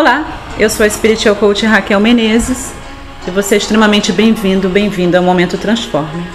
Olá, eu sou a Spiritual Coach Raquel Menezes e você é extremamente bem-vindo, bem-vinda ao Momento Transforme.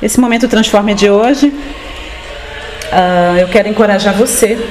Esse Momento Transforme de hoje, uh, eu quero encorajar você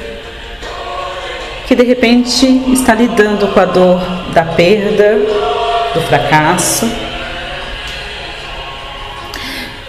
que de repente está lidando com a dor da perda, do fracasso,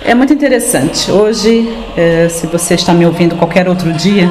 é muito interessante. Hoje, é, se você está me ouvindo qualquer outro dia,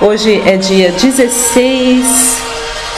hoje é dia 16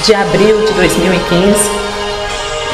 de abril de 2015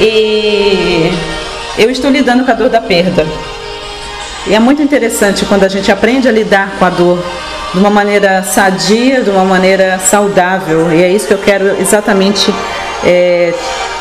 e eu estou lidando com a dor da perda. E é muito interessante quando a gente aprende a lidar com a dor de uma maneira sadia, de uma maneira saudável. E é isso que eu quero exatamente é,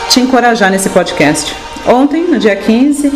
te encorajar nesse podcast. Ontem, no dia 15,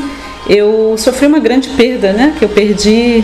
eu sofri uma grande perda, né? Que eu perdi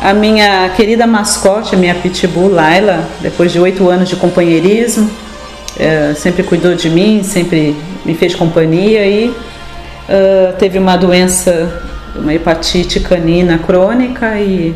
a minha querida mascote, a minha pitbull Laila, depois de oito anos de companheirismo, é, sempre cuidou de mim, sempre me fez companhia e uh, teve uma doença, uma hepatite canina crônica e,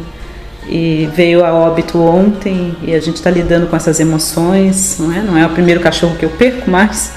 e veio a óbito ontem e a gente está lidando com essas emoções, não é? Não é o primeiro cachorro que eu perco, mas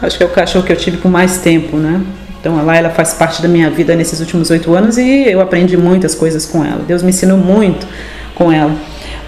acho que é o cachorro que eu tive por mais tempo, né? Então a Laila faz parte da minha vida nesses últimos oito anos e eu aprendi muitas coisas com ela. Deus me ensinou muito com ela.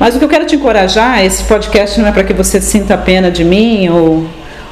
Mas o que eu quero te encorajar, esse podcast não é para que você sinta pena de mim ou,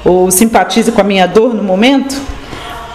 ou simpatize com a minha dor no momento,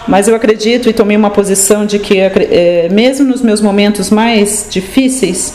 mas eu acredito e tomei uma posição de que, é, mesmo nos meus momentos mais difíceis,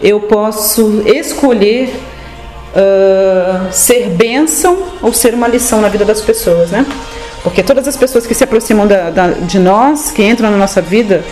eu posso escolher uh, ser bênção ou ser uma lição na vida das pessoas, né? Porque todas as pessoas que se aproximam da, da, de nós, que entram na nossa vida,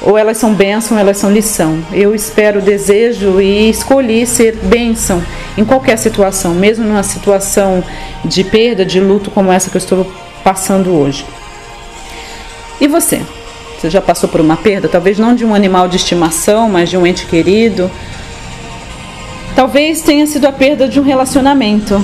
ou elas são bênção, ou elas são lição. Eu espero, desejo e escolhi ser bênção em qualquer situação, mesmo numa situação de perda, de luto como essa que eu estou passando hoje. E você? Você já passou por uma perda? Talvez não de um animal de estimação, mas de um ente querido. Talvez tenha sido a perda de um relacionamento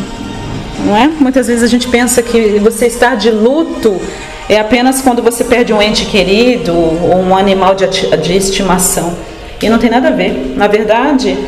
não é? Muitas vezes a gente pensa que você estar de luto é apenas quando você perde um ente querido ou um animal de, de estimação. E não tem nada a ver. Na verdade,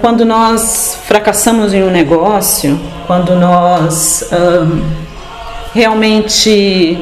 quando nós fracassamos em um negócio, quando nós realmente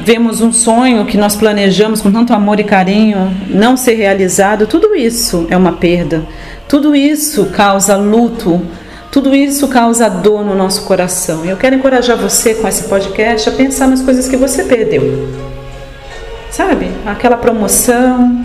vemos um sonho que nós planejamos com tanto amor e carinho não ser realizado, tudo isso é uma perda. Tudo isso causa luto tudo isso causa dor no nosso coração. Eu quero encorajar você com esse podcast a pensar nas coisas que você perdeu. Sabe? Aquela promoção,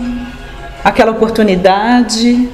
aquela oportunidade,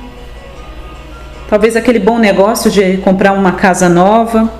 talvez aquele bom negócio de comprar uma casa nova,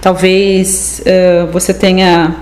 talvez uh, você tenha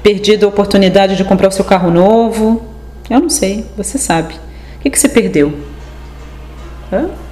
perdido a oportunidade de comprar o seu carro novo. Eu não sei, você sabe. O que, que você perdeu? Hã?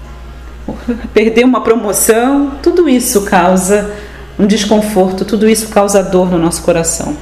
perder uma promoção, tudo isso causa um desconforto, tudo isso causa dor no nosso coração.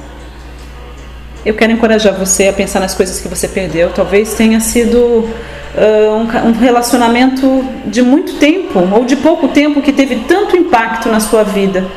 Eu quero encorajar você a pensar nas coisas que você perdeu. Talvez tenha sido uh, um relacionamento de muito tempo ou de pouco tempo que teve tanto impacto na sua vida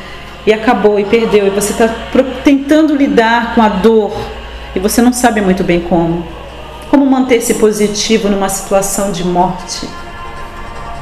e acabou e perdeu, e você está tentando lidar com a dor e você não sabe muito bem como. Como manter-se positivo numa situação de morte?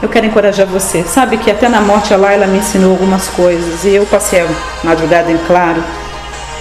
Eu quero encorajar você. Sabe que até na morte a Laila me ensinou algumas coisas e eu passei a madrugada em claro,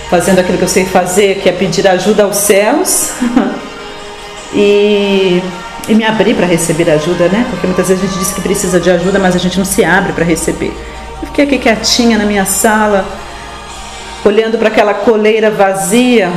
fazendo aquilo que eu sei fazer, que é pedir ajuda aos céus e, e me abrir para receber ajuda, né? Porque muitas vezes a gente diz que precisa de ajuda, mas a gente não se abre para receber. Eu fiquei aqui quietinha na minha sala, olhando para aquela coleira vazia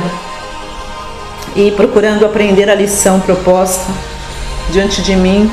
e procurando aprender a lição proposta diante de mim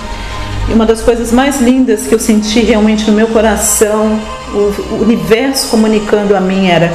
e uma das coisas mais lindas que eu senti realmente no meu coração, o universo comunicando a mim era: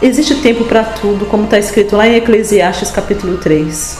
existe tempo para tudo, como está escrito lá em Eclesiastes capítulo 3.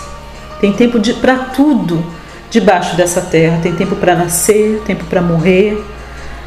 Tem tempo para tudo debaixo dessa terra. Tem tempo para nascer, tempo para morrer,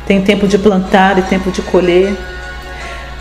tem tempo de plantar e tempo de colher.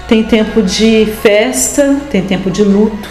Tem tempo de festa, tem tempo de luto,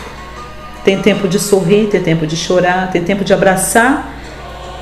tem tempo de sorrir, tem tempo de chorar, tem tempo de abraçar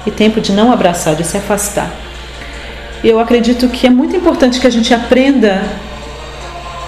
e tempo de não abraçar, de se afastar. Eu acredito que é muito importante que a gente aprenda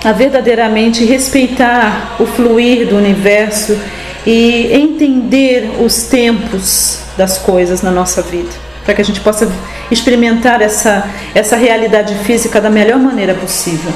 a verdadeiramente respeitar o fluir do universo e entender os tempos das coisas na nossa vida, para que a gente possa experimentar essa, essa realidade física da melhor maneira possível.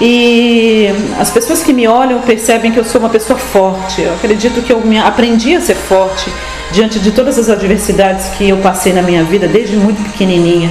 E as pessoas que me olham percebem que eu sou uma pessoa forte. Eu acredito que eu aprendi a ser forte diante de todas as adversidades que eu passei na minha vida desde muito pequenininha.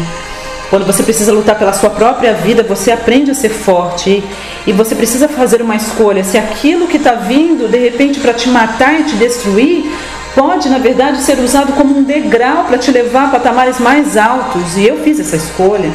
Quando você precisa lutar pela sua própria vida, você aprende a ser forte e, você precisa fazer uma escolha. Se aquilo que está vindo de repente para te matar e te destruir pode, na verdade, ser usado como um degrau para te levar a patamares mais altos. E eu fiz essa escolha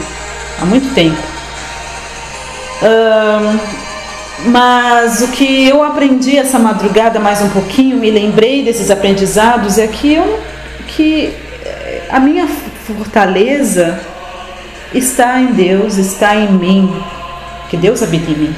há muito tempo. Mas o que eu aprendi essa madrugada mais um pouquinho, me lembrei desses aprendizados, é que, eu, que a minha fortaleza está em Deus, está em mim, que Deus habita em mim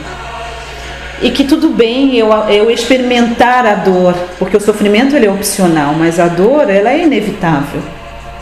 e que tudo bem eu, eu experimentar a dor, porque o sofrimento ele é opcional, mas a dor ela é inevitável,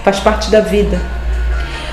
faz parte da vida.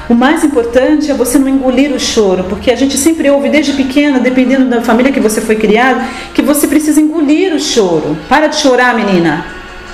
O mais importante é você não engolir o choro, porque a gente sempre ouve desde pequena, dependendo da família que você foi criado, que você precisa engolir o choro. Para de chorar, menina.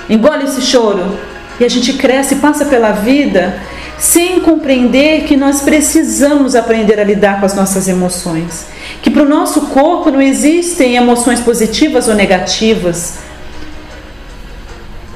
Engole esse choro. E a gente cresce, passa pela vida sem compreender que nós precisamos aprender a lidar com as nossas emoções. Que para o nosso corpo não existem emoções positivas ou negativas.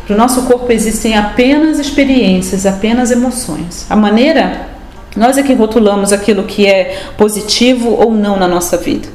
Para o nosso corpo existem apenas experiências, apenas emoções. A maneira, nós é que rotulamos aquilo que é positivo ou não na nossa vida.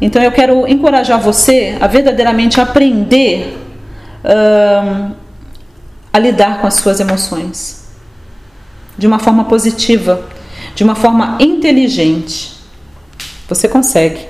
Então eu quero encorajar você a verdadeiramente aprender a lidar com as suas emoções de uma forma positiva, de uma forma inteligente. Você consegue.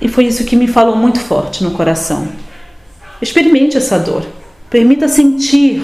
E foi isso que me falou muito forte no coração. Experimente essa dor. Permita sentir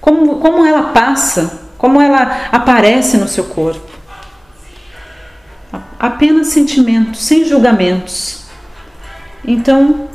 como, como ela passa, como ela aparece no seu corpo. Apenas sentimentos, sem julgamentos. Então,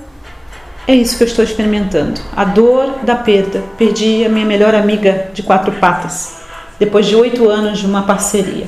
é isso que eu estou experimentando. A dor da perda. Perdi a minha melhor amiga de quatro patas, depois de oito anos de uma parceria.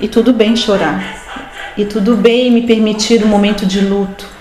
E tudo bem chorar. E tudo bem me permitir um momento de luto.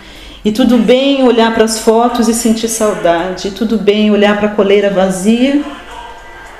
E tudo bem olhar para as fotos e sentir saudade. E tudo bem olhar para a coleira vazia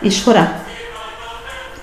e chorar.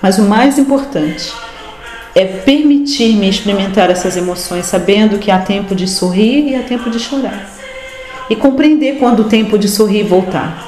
Mas o mais importante é permitir-me experimentar essas emoções, sabendo que há tempo de sorrir e há tempo de chorar. E compreender quando o tempo de sorrir voltar.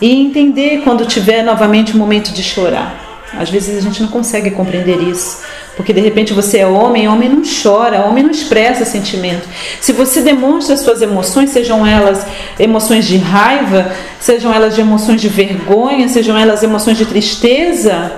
E entender quando tiver novamente o momento de chorar. Às vezes a gente não consegue compreender isso, porque de repente você é homem, homem não chora, homem não expressa sentimento. Se você demonstra suas emoções, sejam elas emoções de raiva, sejam elas de emoções de vergonha, sejam elas emoções de tristeza,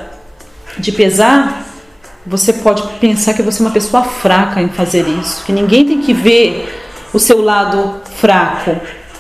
de pesar, você pode pensar que você é uma pessoa fraca em fazer isso, que ninguém tem que ver o seu lado fraco.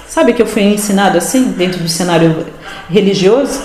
Sabe que eu fui ensinado assim, dentro do cenário religioso?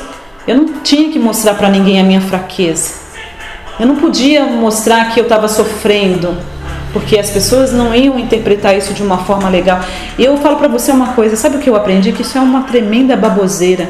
Eu não tinha que mostrar para ninguém a minha fraqueza. Eu não podia mostrar que eu estava sofrendo, porque as pessoas não iam interpretar isso de uma forma legal. E eu falo para você uma coisa: sabe o que eu aprendi? Que isso é uma tremenda baboseira.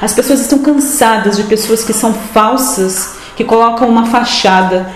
As pessoas estão cansadas de pessoas que são falsas que colocam uma fachada.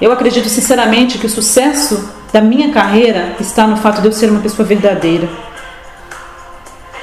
Eu acredito sinceramente que o sucesso da minha carreira está no fato de eu ser uma pessoa verdadeira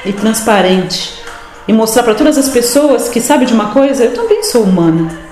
e transparente e mostrar para todas as pessoas que sabe de uma coisa, eu também sou humana.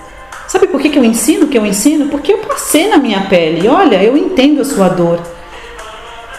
Sabe por que, que eu ensino o que eu ensino? Porque eu passei na minha pele. Olha, eu entendo a sua dor.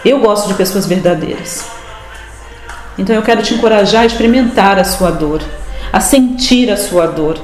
Eu gosto de pessoas verdadeiras. Então eu quero te encorajar a experimentar a sua dor, a sentir a sua dor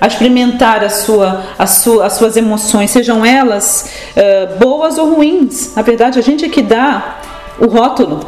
a experimentar a sua, a sua, as suas emoções, sejam elas uh, boas ou ruins. Na verdade, a gente é que dá o rótulo.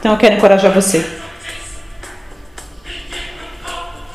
Então, eu quero encorajar você.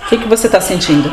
O que, que você está sentindo?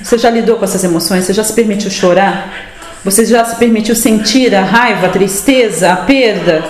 Você já lidou com essas emoções? Você já se permitiu chorar? Você já se permitiu sentir a raiva, a tristeza, a perda,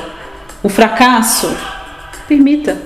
o fracasso? Permita.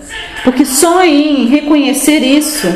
Porque só em reconhecer isso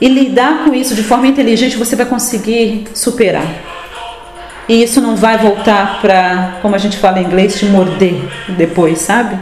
e lidar com isso de forma inteligente, você vai conseguir superar. E isso não vai voltar para, como a gente fala em inglês, te morder depois, sabe?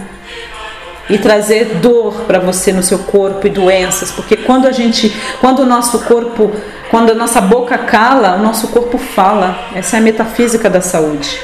E trazer dor para você no seu corpo e doenças, porque quando a gente, quando o nosso corpo, quando a nossa boca cala, o nosso corpo fala. Essa é a metafísica da saúde.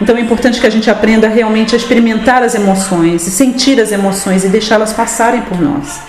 Então é importante que a gente aprenda realmente a experimentar as emoções e sentir as emoções e deixá-las passarem por nós.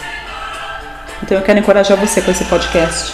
Então eu quero encorajar você com esse podcast.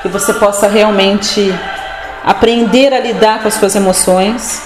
Que você possa realmente aprender a lidar com as suas emoções,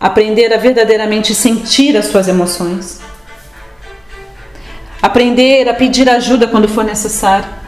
aprender a verdadeiramente sentir as suas emoções, aprender a pedir ajuda quando for necessário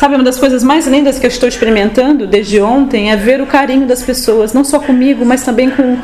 Sabe, uma das coisas mais lindas que eu estou experimentando desde ontem é ver o carinho das pessoas, não só comigo, mas também com,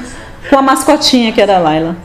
com a mascotinha que era a Laila.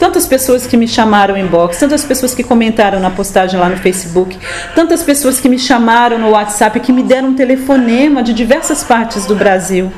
Tantas pessoas que me chamaram em box, tantas pessoas que comentaram na postagem lá no Facebook, tantas pessoas que me chamaram no WhatsApp, que me deram um telefonema de diversas partes do Brasil.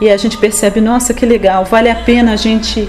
E a gente percebe, nossa, que legal, vale a pena a gente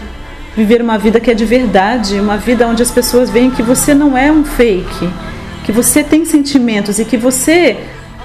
viver uma vida que é de verdade, uma vida onde as pessoas veem que você não é um fake, que você tem sentimentos e que você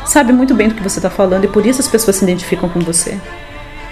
sabe muito bem do que você está falando e por isso as pessoas se identificam com você.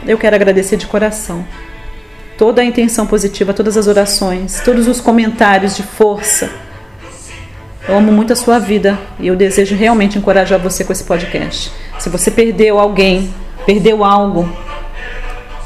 Eu quero agradecer de coração toda a intenção positiva, todas as orações, todos os comentários de força. Eu amo muito a sua vida e eu desejo realmente encorajar você com esse podcast. Se você perdeu alguém, perdeu algo,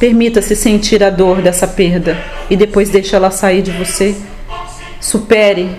permita-se sentir a dor dessa perda e depois deixe ela sair de você. Supere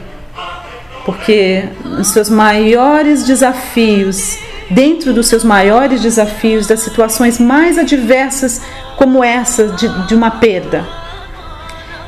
porque os seus maiores desafios, dentro dos seus maiores desafios, das situações mais adversas, como essa de, de uma perda,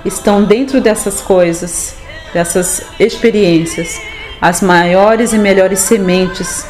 estão dentro dessas coisas, dessas experiências, as maiores e melhores sementes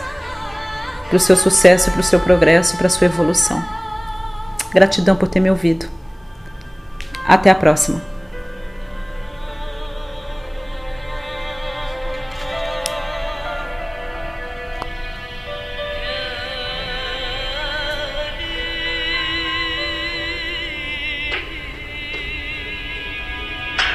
para o seu sucesso, para o seu progresso, para a sua evolução. Gratidão por ter me ouvido. Até a próxima.